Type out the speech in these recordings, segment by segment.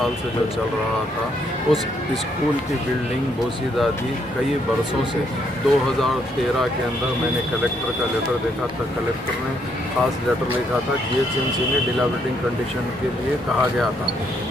साल से जो चल रहा था, उस स्कूल की बिल्डिंग बोसीदा थी। कई बरसों से 2013 के अंदर मैंने कलेक्टर का लेटर देखा था। कलेक्टर ने खास लेटर लिखा था। जी एच ने डिलाबिलिटिंग कंडीशन के लिए कहा गया था।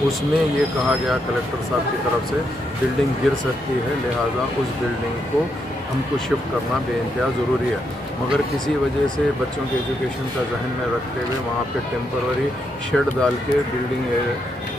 उसमें ये कहा गया, कलेक्टर साहब की तरफ़ से, बिल्डिंग गिर सकती है, लिहाजा उस बिल्डिंग को हमको शिफ्ट करना बेानतहा ज़रूरी है। मगर किसी वजह से बच्चों के एजुकेशन का जहन में रखते हुए वहाँ पे टेम्पररी शेड डाल के बिल्डिंग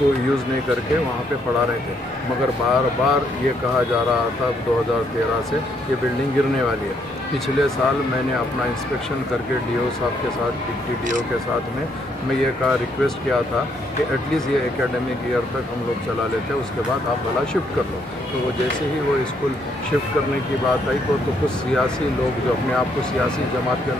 को यूज़ नहीं करके वहाँ पे पढ़ा रहे थे मगर बार बार ये कहा जा रहा था 2013 से ये बिल्डिंग गिरने वाली है। पिछले साल मैंने अपना इंस्पेक्शन करके डीओ साहब के साथ डी के साथ में मैं ये कहा रिक्वेस्ट किया था कि एटलीस्ट ये एकेडमिक ईयर तक हम लोग चला लेते हैं उसके बाद आप भला शिफ्ट कर लो। तो वो जैसे ही वो स्कूल शिफ्ट करने की बात आई तो, तो कुछ सियासी लोग जो अपने आप को सियासी जमात के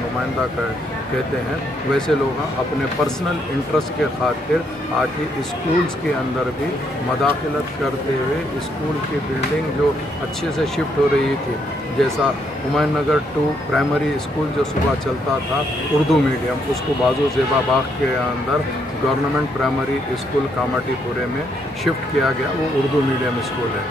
नुमाइंदा कर कहते हैं वैसे लोग अपने पर्सनल इंटरेस्ट के खातिर आके स्कूल्स के अंदर भी मदाखलत करते हुए स्कूल की बिल्डिंग जो अच्छे से शिफ्ट हो रही थी जैसा Humayun Nagar two primary school जो सुबह चलता था, उर्दू मीडियम उसको बाजू जेबा बाग के अंदर गवर्नमेंट प्राइमरी स्कूल कामाटीपुरे में शिफ्ट किया गया। वो उर्दू मीडियम स्कूल है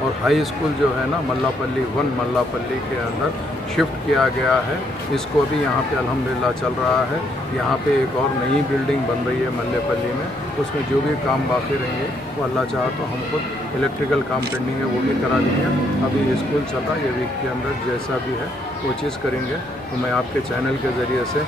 और हाई स्कूल जो है ना, मल्लापल्ली वन, मल्लापल्ली के अंदर शिफ्ट किया गया है। इसको भी यहाँ पे अल्हम्दुलिल्लाह चल रहा है। यहाँ पे एक और नई बिल्डिंग बन रही है मल्लेपल्ली में। उसमें जो भी काम बाकी रहेंगे, वो अल्लाह चाह तो हम खुद इलेक्ट्रिकल काम पेंडिंग है, वो भी करा देंगे। अभी स्कूल चल रहा है ये वीक के अंदर जैसा भी है, वो चीज़ करेंगे। तो मैं आपके चैनल के ज़रिए से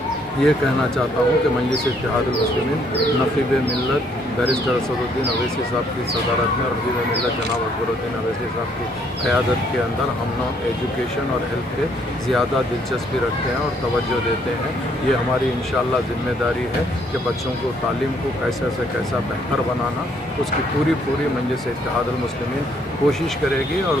ये कहना चाहता हूँ कि मजलिस इतिहादमसलिमिन नफीब मिलत बैरिस्टर असदुद्दीन अवैसी साहब की सदारत में और हबीब मिलत जनाब अकबरुद्दीन अवैसी साहब की क़्यादत के अंदर हम लोग एजुकेशन और हेल्थ पे ज़्यादा दिलचस्पी रखते हैं और तवज्जो देते हैं। ये हमारी इन ज़िम्मेदारी है कि बच्चों को तालीम को कैसे से कैसा बेहतर बनाना, उसकी पूरी पूरी मजलिस इतिहादमसलिमिन कोशिश करेगी और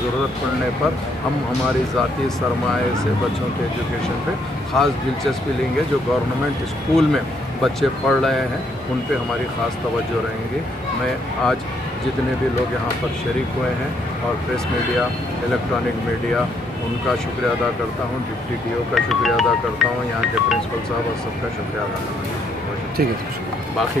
ज़रूरत पड़ने पर हम हमारी ज़ाती सरमाए से बच्चों के एजुकेशन पर ख़ास दिलचस्पी लेंगे, जो गवर्नमेंट स्कूल में बच्चे पढ़ रहे हैं उन पे हमारी ख़ास तवज्जो रहेंगी। मैं आज जितने भी लोग यहाँ पर शरीक हुए हैं और प्रेस मीडिया इलेक्ट्रॉनिक मीडिया उनका शुक्रिया अदा करता हूँ डिप्टी डी का शुक्रिया अदा करता हूँ यहाँ के प्रिंसिपल साहब और सबका शुक्रिया अदा करता हूँ। ठीक है बाकी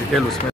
डिटेल उसमें।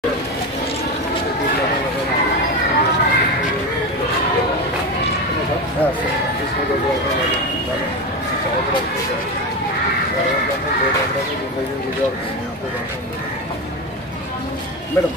मैडम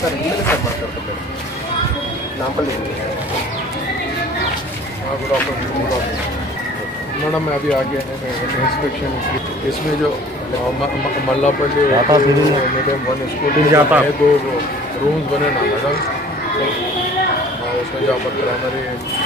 सर मेरे सर बात करते मैडम नाम पर हाँ, मैडम मैं अभी आ गया है इंस्पेक्शन इसमें जो मल्लापल्ली मीडियम वन स्कूल है दो रूम्स बने ना मैडम। हाँ, उसमें जहाँ पर प्राइमरी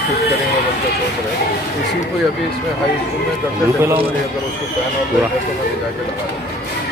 शिफ्ट करेंगे बच्चा सोच रहे हैं। इसी को अभी इसमें हाई स्कूल में करते थे अगर उसको फ़ैन और तो मैं जाके लगा दूँ